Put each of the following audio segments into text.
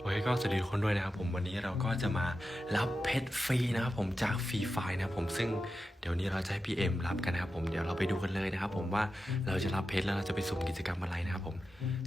โอเคก็สวัสดีทุกคนด้วยนะครับผมวันนี้เราก็จะมารับเพชรฟรีนะครับผมจากฟรีไฟนะครับผมซึ่งเดี๋ยวนี้เราจะให้พี่เอ็มรับกันนะครับผมเดี๋ยวเราไปดูกันเลยนะครับผมว่าเราจะรับเพชรแล้วเราจะไปสุ่มกิจกรรมอะไรนะครับผม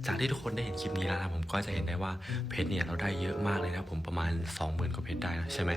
จากที่ทุกคนได้เห็นคลิปนี้แล้วนะครับผมก็จะเห็นได้ว่าเพชรเนี่ยเราได้เยอะมากเลยนะครับผมประมาณ 20,000กว่าเพชรได้นะใช่ไหม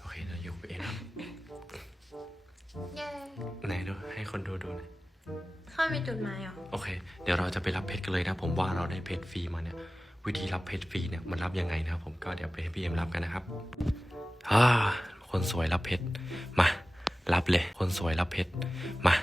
โอเคเราอยู่กับเอ็มครับเย้ไหนดูให้คนดูดูหน่อยเข้ามีจุดหมายเหรอโอเค เดี๋ยวเราจะไปรับเพชรกันเลยนะผมว่าเราได้เพชรฟรีมาเนี่ย วิธีรับเพชรฟรีเนี่ยมันรับยังไงนะครับผมก็เดี๋ยวไปให้พี่เอ็มรับกันนะครับอ่าคนสวยรับเพชรมารับเลย คนสวยรับเพชรมา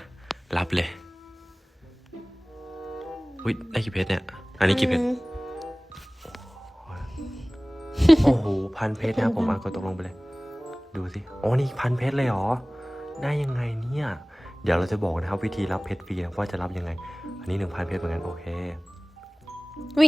รับเลยวิได้กี่เพชรเนี่ย อันนี้กี่เพชรโอ้โหพันเพชรนะผมมากดตกลงไปเลย ดูสิโอ้นี่พันเพชรเลยเหรอได้ยังไงเนี่ย เดี๋ยวเราจะบอกนะครับ วิธีรับเพชรฟรีนะว่าจะรับยังไง อันนี้หนึ่งพันเพชรเหมือนกันโอเค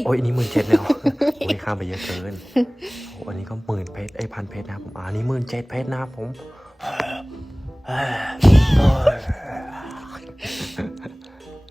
โอ้ยอันนี้หมื่นเจ็ดเลยเหรอโอ้ยข้ามไปเยอะเกินโอ้อันนี้ก็หมื่นเพชรไอ้ยพันเพชรนะครับผมอะอันนี้หมื่นเจ็ดเพชรนะครับผม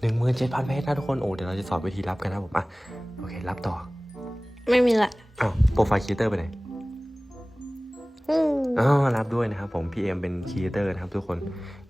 หนึ่งหมื่นเจ็ดพันเพชรนะทุกคนโอ้เดี๋ยวเราจะสอนวิธีรับกันนะครับผมอะโอเครับต่อ ไม่มีละอ้าวโปรไฟล์คีเตอร์ไปไหน อ๋อรับด้วยนะครับผมพี่เอ็มเป็นครีเอเตอร์นะครับทุกคน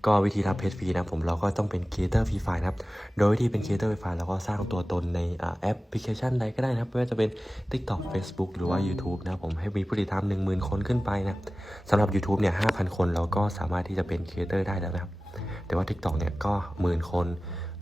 ก็วิธีรับเพจฟรีนะครับผมเราก็ต้องเป็นครีเอเตอร์ฟรีไฟล์นะครับ โดยวิธีเป็นครีเอเตอร์ฟรีไฟล์เราก็สร้างตัวตนในแอปพลิเคชันใดก็ได้นะครับไม่ว่าจะเป็น TikTok Facebook หรือว่า YouTube นะครับผมให้มีผู้ติดตาม 1 0,000 คนขึ้นไปนะสำหรับ YouTube เนี่ย5,000 คนเราก็สามารถที่จะเป็นครีเอเตอร์ได้แล้วนะครับ แต่ว่า TikTok เนี่ยก็หมื่นคน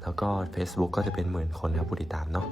แล้วก็ Facebook ก็จะเป็นหมื่นคนนะครับผู้ติดตามเนาะ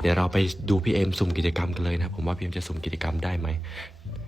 เดี๋ยวเราไปดูพี่เอ็มสุ่มกิจกรรมกันเลยนะครับผมว่าพี่เอ็มจะสุ่มกิจกรรมได้ไหม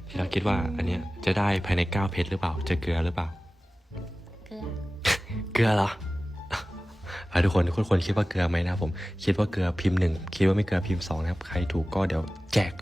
ที่เราคิดว่าอันเนี้ยจะได้ภายใน 9 เพชรหรือเปล่า จะเกลือหรือเปล่า เกลือ เกลือเหรอไปทุกคนทุกคนคิดว่าเกลือไหมนะครับผม คิดว่าเกลือพิมพ์หนึ่งคิดว่าไม่เกลือพิมพ์สองนะครับ ใครถูกก็เดี๋ยวแจก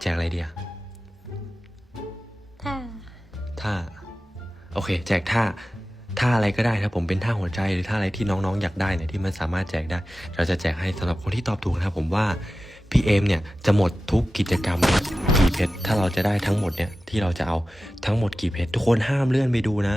แจกอะไรเดียถ้าท่า โอเค แจกท่า ท่าอะไรก็ได้นะครับผมเป็นท่าหัวใจหรือท่าอะไรที่น้องๆ อยากได้เนี่ยที่มันสามารถแจกได้ เราจะแจกให้สำหรับคนที่ตอบถูกนะครับผมว่าพี่เอมเนี่ยจะหมดทุกกิจกรรมกี่เพชรถ้าเราจะได้ทั้งหมดเนี่ยที่เราจะเอาทั้งหมดกี่เพชรทุกคนห้ามเลื่อนไปดูนะ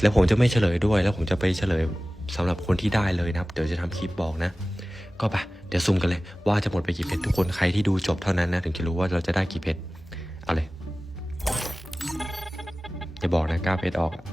แล้วผมจะไม่เฉลยด้วย แล้วผมจะไปเฉลยสำหรับคนที่ได้เลยนะครับ เดี๋ยวจะทำคลิปบอกนะ ก็ไปเดี๋ยวซุ่มกันเลยว่าจะหมดไปกี่เพชรทุกคนใครที่ดูจบเท่านั้นนะถึงจะรู้ว่าเราจะได้กี่เพชรเอาเลยอย่าบอกนะกล้าเพชรออกอะ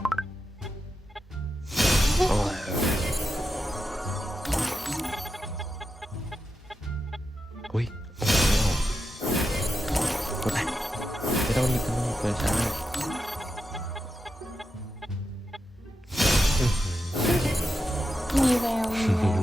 มีแวว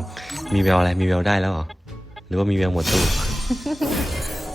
มีแววมีแววอะไรมีแววได้แล้วเหรอหรือว่ามีแววหมดตู้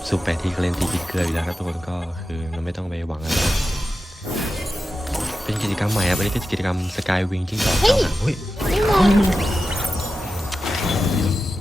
สูบแปดทีเขาเล่นทีกินเกลืออยู่แล้วครับทุกคนก็คือเราไม่ต้องไปหวังอะไรนะเป็นกิจกรรมใหม่ครับอันนี้เป็นกิจกรรมสกายวิงที่สองเฮ้ยเฮ้ยไม่หมด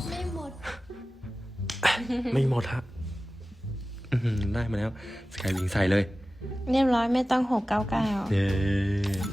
ไม่หมดไม่หมดฮะอื้อหือได้มาแล้วสกายวิงใส่เลย เรียบร้อยไม่ต้องหกเก้าเก้าเย้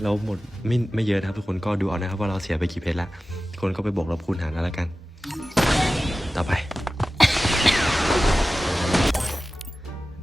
เราหมดไม่ไม่เยอะนะครับทุกคนก็ดูเอานะครับว่าเราเสียไปกี่เพชรละคนก็ไปบวกลบคูณหารแล้วละกัน ต่อไป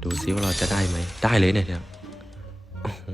ดูซิว่าเราจะได้ไหม ได้เลยเนี่ยเดี๋ยโอ้โห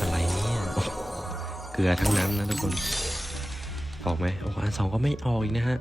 อะไรเนี่ยเกลือทั้งนั้นนะทุกคน ออกไหมโอ้อันสองก็ไม่ออกอีกนะฮะ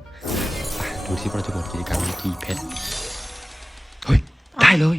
ดูซิว่าเราจะหมดกิจกรรมนี้กี่เพชร เฮ้ย ได้เลย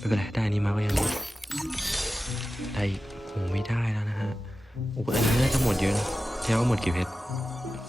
ไม่เป็นไรได้อันนี้มาก็ยังดีได้อีกคงไม่ได้แล้วนะฮะโอ้โหอันนี้น่าจะหมดเยอะนะแค่ว่าหมดกี่เพชร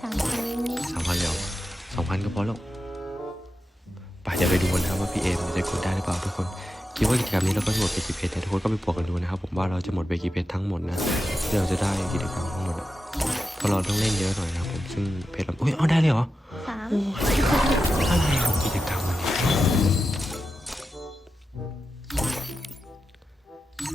สามพันนิดสามพันเลยสองพันก็พอแล้วไปเดี๋ยวไปดูกันนะครับว่าพี่เอมจะกดได้หรือเปล่าทุกคนคิดว่ากิจกรรมนี้เราก็หมดไปกี่เพชรแต่ทุกคนก็ไปบวกกันดูนะครับผมว่าเราจะหมดไปกี่เพชรทั้งหมดนะที่เราจะได้กิจกรรมทั้งหมดอะเพราะเราต้องเล่นเยอะหน่อยนะครับผมซึ่งเพชรเราอุ้ยเอาได้เลยเหรอสามอะไรของกิจกรรมอันนี้ไ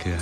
เกลือ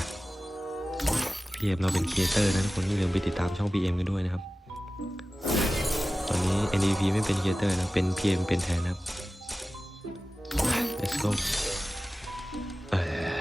พีเอ็มเราเป็นครีเอเตอร์นะทุกคนอย่าลืมไปติดตามช่อง PM กันด้วยนะครับ ตอนนี้ NDP ไม่เป็นครีเอเตอร์นะ เป็น PM เป็นแทนนะครับ let's go เออ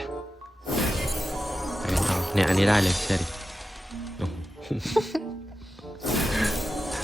ไปกันต่อเนี่ย อันนี้ได้เลยเชื่อดิ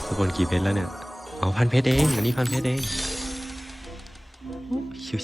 ทุกคนกี่เพชรแล้วเนี่ย เอาพันเพชรเอง อันนี้พันเพชรเอง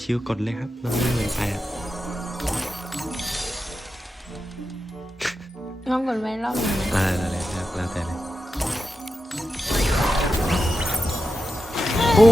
ชิวๆกดเลยครับน้องไม่เหมือนใครอะ ลองกดไว้รอบหนึ่งนะอะไรอะไรแล้วแล้วแต่เลยโอ้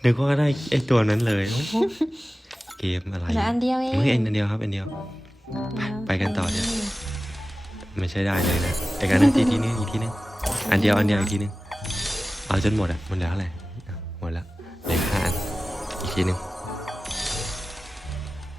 เดี๋ยวก็ได้ไอตัวนั้นเลยโอ้โหเกมอะไรเหลืออันเดียวเองเมื่อเอ็นอันเดียวครับอันเดียว ไปกันต่อเดี๋ยวไม่ใช่ได้เลยนะไอ้การนึงทีทีนึงอีกทีนึงอันเดียวอันเดียวอีกทีนึงเอาจนหมดอะมันเหลือเท่าไหร่อะหมดแล้วเหลืออกห้าอันอีกทีนึง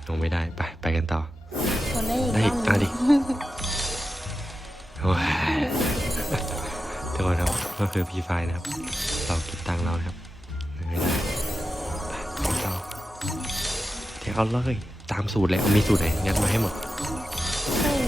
ลงไม่ได้ไปไปกันต่อกดได้อีกได้รอีอกบหอะนึ่ดิงโอ้ยทุกคนครับก็คือพีไฟนะครับ เรากินตังค์เรานะครับไม่ได้ไปกันต่อเดี๋ยวเอาเลยตามสูตรเลยเอามีสูตรไหนงัดมาให้หมดเฮ้ย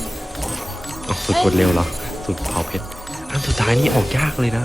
เอาสูตรกดเร็วเหรอสูตรเผาเพชร อันสุดท้ายนี่ออกยากเลยนะ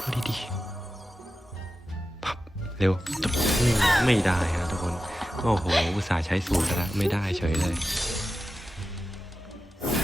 เอาดีๆพับ เร็วจบอืมไม่ได้ฮะทุกคน โอ้โห อุตส่าห์ใช้สูตรแล้ว ไม่ได้เฉยเลย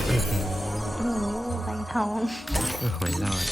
โอ้โหใบทองเออหอยรอด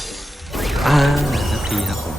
อ่าสักทีครับผม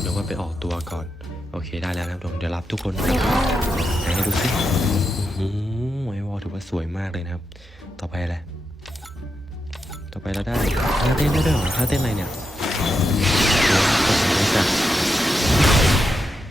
เดี๋ยวว่าไปออกตัวก่อน โอเคได้แล้วนะครับผม เดี๋ยวรับทุกคนนะครับไหนให้ดูสิโอ้โหไอวอลถือว่าสวยมากเลยนะครับ ต่อไปอะไร ต่อไปเราได้ท่าเต้นได้ด้วยเหรอท่าเต้นอะไรเนี่ย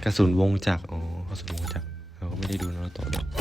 กระสุนวงจักรอ๋อกระสุนวงจักรเราก็ ไม่ได้ดูนารูโตะด้วยโ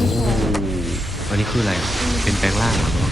อ้อันนี้คืออะไรอะเป็นแปลงร่างเหรอหรือว่า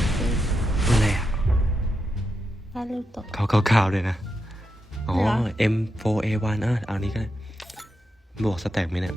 เป็นอะไรอะถ้าลูกตกเขาขาวๆเลยนะ อ๋อ เหรอ M4A1 เออเอานี้ก็ได้บวกสแต็กไหมเนี่ย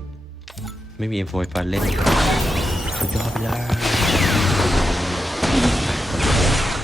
ไม่มี M4A1 เล่นสุดยอดไปเลย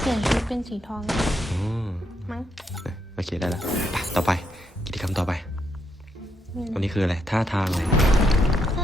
เปลี่ยนชุดเป็นสีทองอ๋อมั้งโอเคได้แล้วไปต่อไป กิจกรรมต่อไปไม่ อัรู้นนี้คืออะไร ท่าทางเลย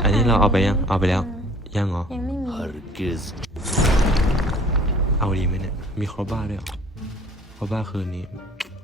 อันนี้เราเอาไปยัง เอาไปแล้ว ยังเหรอ ยังไม่มีเอาดีไหมเนี่ย มีครบบ้าด้วยเหรอครบบ้าคืนนี้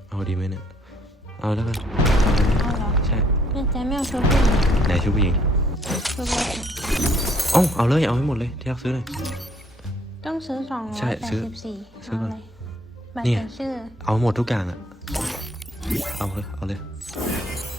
เอาดีไหมเนี่ย เอาแล้วกันเอาเหรอใช่ แม่ใจไม่เอาชุดผู้หญิงไหนชุดผู้หญิงชุดเล็กเอ้าเอาเลย เอาให้หมดเลย ที่อยากซื้อเลย ต้องซื้อสองร้อยใช่แปดซื้อสิบสี่ซื้อก่อนเลยบัตรเนี่ย เขียนชื่อเอาหมดทุกอย่างอะเอาเลย เอาเลย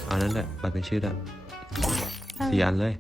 เอานั้นแหละบัตรเป็นชื่อด้วยสี่อันเลย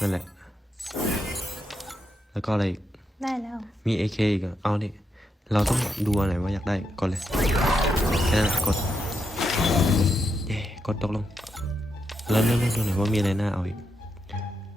นั่นแหละ แล้วก็อะไรอีก ได้แล้ว มี AK อีกอะเอาดิเราต้องดูอันไหนว่าอยากได้กดเลยแค่นั้นแหละกดเย่กดตกลง แล้วเลือกเลือกดูหน่อยว่ามีอะไรน่าเอาอีก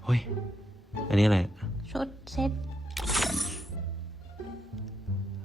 เฮ้ยอันนี้อะไรชุดเซ็ต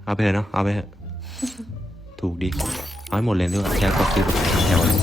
เอาไปเถอะเนาะเอาไปเถอะถูกดีเอาให้หมดเลยด้วยแค่กดซื้อแบบทั้งแถวเลย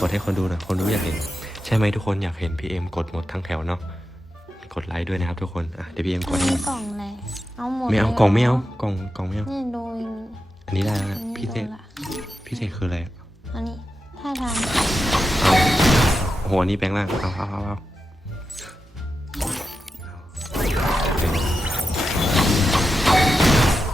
กดให้คนดูหน่อยคนดูอยากเห็น ใช่ไหมทุกคนอยากเห็นพีเอ็มกดหมดทั้งแถวเนาะกดไลค์ด้วยนะครับทุกคนอะเดี๋ยวพีเอ็มกดให้มีกล่องเลยเอาหมดไม่เอาลยกล่องไม่เอาหรกล่องกล่องไม่เอานี่ดูอย่างนี้อันนี้ได้แล้วอันะนนี้พิเศษดูละพิเศษคืออะไรอะอันนี้ท่าทางเอาโอ้โหอันนี้แปลงร่างเอาเอาเอาเอา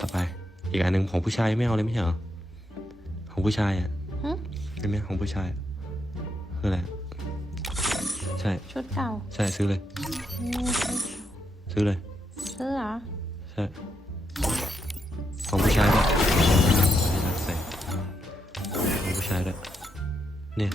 ต่อไป อีกอันหนึ่งของผู้ชายไม่เอาเลยไม่ใช่เหรอ ของผู้ชายอะหึใช่ไหมของผู้ชายอะคืออะไรอะใช่ชุดเก่าใช่ซื้อเลยอืมซื้อเลย ซื้อเหรอใช่ของผู้ชายด้วยคนที่รักใส่ของผู้ชายด้วยเนี่ย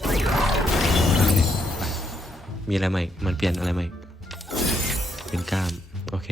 โอเคไปมีอะไรใหม่มันเปลี่ยนอะไรใหม่เป็นกล้าม โอเค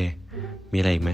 มีอะไรอีกไหม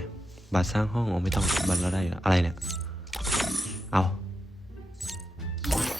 บัตรสร้างห้องอ๋อไม่ต้องบัตรเราได้อยู่แล้วอะไรเนี่ย เอา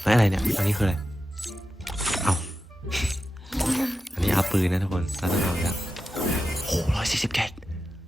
ไม่อะไรเนี่ย อันนี้คืออะไร เอา อันนี้อาปืนนะทุกคนเราต้องเอาอีกแล้วโหร้อยสี่สิบเจ็ด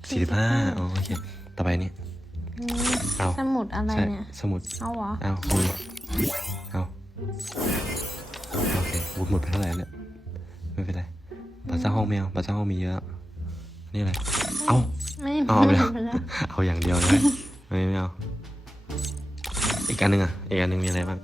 สี่สิบห้าอ๋อโอเค ต่อไปนี่อืมเอาสมุดอะไรใช่เนี่ย สมุด เอาเหรอ เอามีเอาโอเควุ้หมดไปเท่าไหร่แล้วเนี่ยไม่เป็นไรบัตรสร้างห้องไม่เอาบัตรสร้างห้องมีเยอะ นี่อะไร เอาไม่เอาไปแล้วม่แล้วเอาอย่างเดียวเลยไม่ไม่เอา อีกอันหนึ่งอะอีกอันหนึ่งมีอะไรบ้าง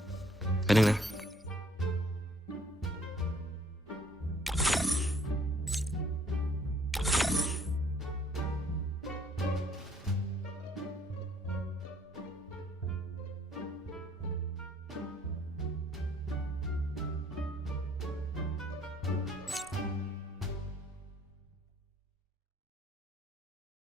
อันหนึ่งนะ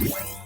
Wow.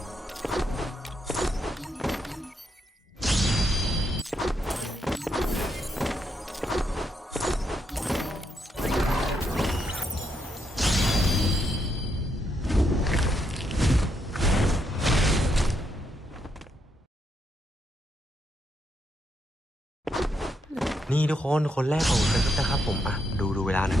นี่ทุกคนคนแรกของเซิร์ฟนะครับผมอะดูดูเวลาหน่อย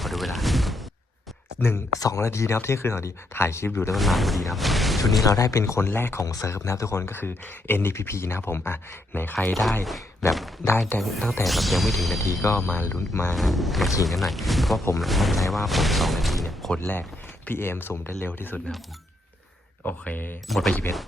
ขอดูเวลาหนึ่งสองนาทีนะครับเที่ยงคืนสองนาทีถ่ายคลิปอยู่แล้วมันมาพอดีนะครับชุดนี้เราได้เป็นคนแรกของเซิร์ฟนะครับทุกคนก็คือ NDPP นะครับผมอะไหนใครได้แบบได้ตั้งแต่แบบยังไม่ถึงนาทีก็มาลุ้นมามาขิงกันหน่อยเพราะว่าผมมั่นใจว่าผมสองนาทีเนี่ยคนแรกพี่เอมสุ่มได้เร็วที่สุดนะครับผมโอเค หมดไปกี่เพชร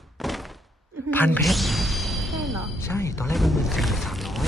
พันเพชรใช่เหรอใช่ตอนแรกมันหมื่นสี่สามร้อย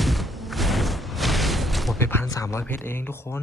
หมดไปพันสามร้อยเพชรเองทุกคน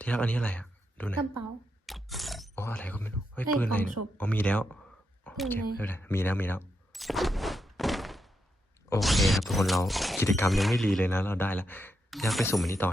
ที่รักอันนี้อะไรอะ ดูหน่กอยระเป๋า อ๋ออะไรก็ไม่รู้เฮ้ยเฮ้ยปืนอะไรของเนี่ยสุกอ๋อมีแล้วโอปืนเคไหนไม่เป็นไรมีแล้วมีแล้ว โอเคครับทุกคนเรากิจกรรมยังไม่รีเลยนะ เราได้แล้วอยากไปสุ่มอันนี้ต่อ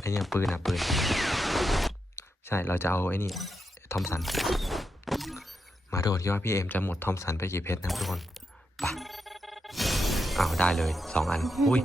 ไอ้เนี่ยปืนอะปืน ใช่เราจะเอาไอ้นี่ทอมสัน มาดูที่ว่าพี่เอ็มจะหมดทอมสันไปกี่เพชรนะครับทุกคนไปอ้าวได้เลยสองอัน อุ้ย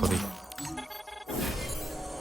กดอีก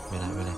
ไม่ได้ไม่ได้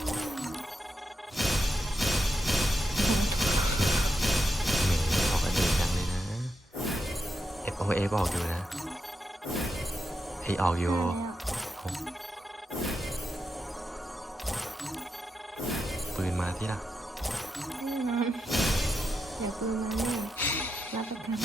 แหมออกอันอื่นจังเลยนะเอฟโอเอฟออกอยู่นะไอออกอยู่เอาปืนมาที่ละนี่นะเดี๋ยวปืนมาเนี่ยรับประกัน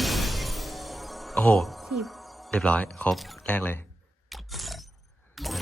โอ้โหสิบเรียบร้อย ครบ แรกเลยเ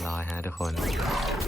รียบร้อยฮะทุกคน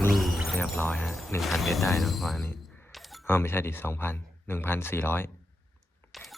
นี่เรียบร้อยฮะหนึ่งพันเพชรได้นะประมาณนี้อ๋อไม่ใช่ดิสองพันหนึ่งพันสี่ร้อย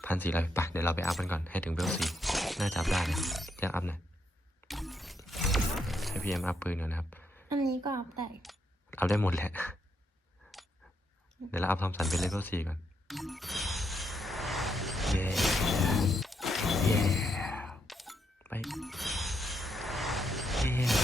พันสี่ร้อยปะเดี๋ยวเราไปอัพกันก่อนให้ถึงเบลสี่น่าจะอัพได้นะจะอัพหน่อยให้พีเอ็มอัพปืนก่อนนะครับ อันนี้ก็อัพได้อัพได้หมดแหละ เดี๋ยวเราอัพทอมสันเป็นเลเวลสี่ก่อนเย้เย้ไปเย้ได้แล้วครับ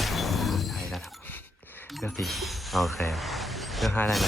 เลือกสี่โอเคเลือกห้าได้ไหม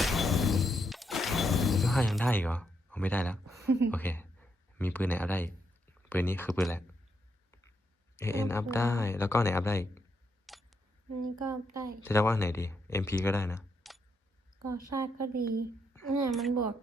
เลือกห้ายังได้อีกเหรอเอาไม่ได้แล้ว โอเค มีปืนไหนอัพได้อีกปืนนี้คือปืนอะไร AN อัพได้แล้วก็ไหนอัพได้อีกอันนี้ก็อัพได้จะเรียกว่าไหนดี MP ก็ได้นะก็ชาติก็ดีเนี่ยมันบวก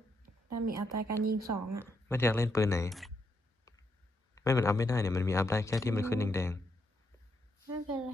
ดาเมีอัตราการยิงสองอะไม่ได้อยากเล่นปืนไหน ไม่มันอัพไม่ได้เนี่ยมันมีอัพได้แค่ที่มันขึ้นแดงไม่เป็นไร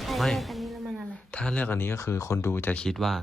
ใครไม่เลือกอันนี้แล้วมันอะไรๆถ้าเลือกอันนี้ก็คือคนดูจะคิดว่า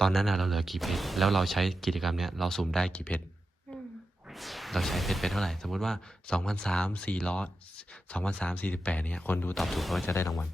ตอนนั้นน่ะเราเหลือกี่เพชรแล้วเราใช้กิจกรรมเนี้ยเราสุ่มได้กี่เพชรอืมเราใช้เพชรไปเท่าไหร่สมมติว่าสองพันสามสี่ร้อยสองพันสามสี่สิบแปดเนี่ยคนดูตอบถูกเขาก็จะได้รางวัล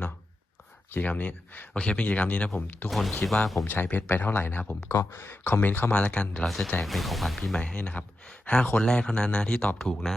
เนาะกิจกรรมนี้โอเคเป็นกิจกรรมนี้นะผมทุกคนคิดว่าผมใช้เพชรไปเท่าไหร่นะครับผมก็คอมเมนต์เข้ามาแล้วกันเดี๋ยวเราจะแจกเป็นของขวัญปีใหม่ให้นะครับห้าคนแรกเท่านั้นนะที่ตอบถูกนะ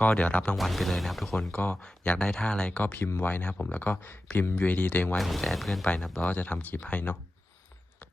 ก็เดี๋ยวรับรางวัลไปเลยนะครับ ทุกคนก็อยากได้ท่าอะไรก็พิมพ์ไว้นะครับผมแล้วก็พิมพ์ UID ตัวเองไว้ผมจะแอดเพื่อนไปนะครับแล้วก็จะทำคลิปให้เนาะ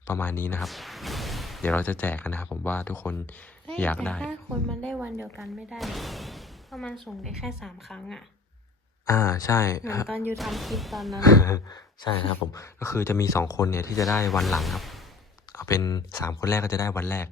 ประมาณนี้นะครับ เดี๋ยวเราจะแจกกันนะครับผมว่าทุกคนเฮ้อยากได้แต่ถ้าคนมันได้วันเดียวกันไม่ได้เพราะมันส่งได้แค่สามครั้งอะอ่าใช่เหมือนตอนอยู่ทำคลิปตอนนั้นใช่ครับผมก็คือจะมีสองคนเนี่ยที่จะได้วันหลังครับ เอาเป็นสามคนแรกก็จะได้วันแรก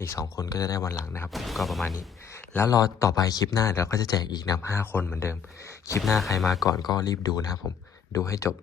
อีกสองคนก็จะได้วันหลังนะครับ ก็ประมาณนี้ แล้วรอต่อไปคลิปหน้าเดี๋ยวเราก็จะแจกอีกนับห้าคนเหมือนเดิม คลิปหน้าใครมาก่อนก็รีบดูนะครับผมดูให้จบ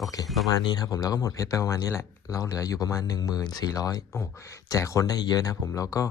โอเค ประมาณนี้นะครับผมแล้วก็หมดเพชรไปประมาณนี้แหละ เราเหลืออยู่ประมาณหนึ่งหมื่นสี่ร้อยโอ้แจกคนได้เยอะนะครับผมแล้วก็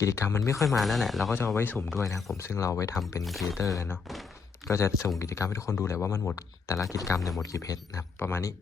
กิจกรรมมันไม่ค่อยมาแล้วแหละ เราก็จะเอาไว้สุ่มด้วยนะครับผมซึ่งเราไว้ทำเป็นครีเอเตอร์กันเนาะก็จะส่งกิจกรรมให้ทุกคนดูแหละว่ามันหมดแต่ละกิจกรรมเนี่ยหมดกี่เพชรนะครับประมาณนี้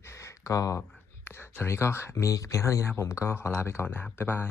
ก็สำหรับวันนี้ก็มีเพียงเท่านี้นะครับผมก็ขอลาไปก่อนนะครับบ๊ายบาย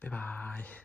บ๊ายบาย